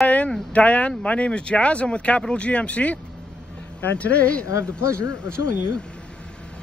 Diane, Diane, my name is Jazz. I'm with Capital GMC. And today I have the pleasure of showing you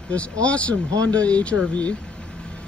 this awesome Honda HRV.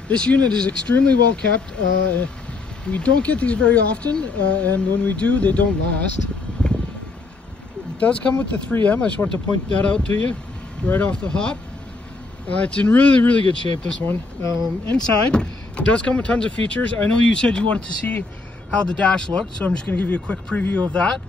This unit is extremely well kept. Uh, we don't get these very often, uh, and when we do, they don't last. It does come with the 3M. I just want to point that out to you right off the hop. Uh, it's in really, really good shape, this one. Um, inside, it does come with tons of features. I know you said you wanted to see how the dash looked, so I'm just gonna give you a quick preview of that.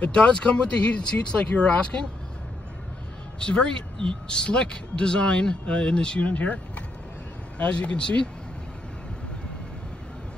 It does come with the heated seats like you were asking. It's a very slick design uh, in this unit here, as you can see.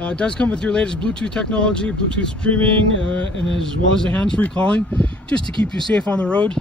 Uh, it does come with your latest Bluetooth technology, Bluetooth streaming, uh, and as well as the hands-free calling, just to keep you safe on the road.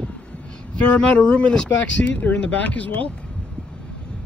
Fair amount of room in this back seat, or in the back as well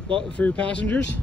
for your passengers.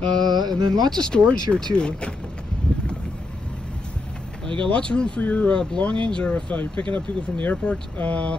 Uh, and then lots of storage here too. Uh, you got lots of room for your uh, belongings or if uh, you're picking up people from the airport. Uh,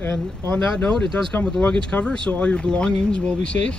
and on that note, it does come with a luggage cover, so all your belongings will be safe.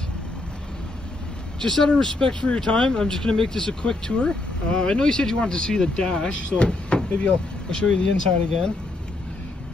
Just out of respect for your time, I'm just going to make this a quick tour. Uh, I know you said you wanted to see the dash, so maybe I'll, I'll show you the inside again.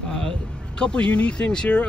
A couple unique things here.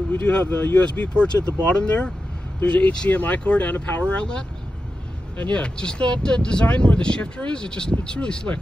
we do have USB ports at the bottom there there's an HDMI cord and a power outlet. And yeah, just that uh, design where the shifter is, it just it's really slick.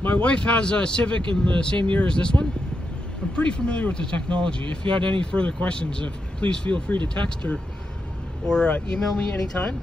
My wife has a Civic in the same year as this one. I'm pretty familiar with the technology. If you had any further questions, uh, please feel free to text or, or uh, email me anytime.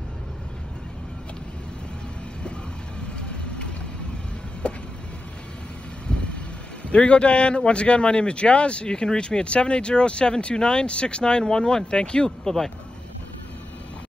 There you go, Diane. Once again, my name is Jazz. You can reach me at 780-729-6911. Thank you. Bye-bye.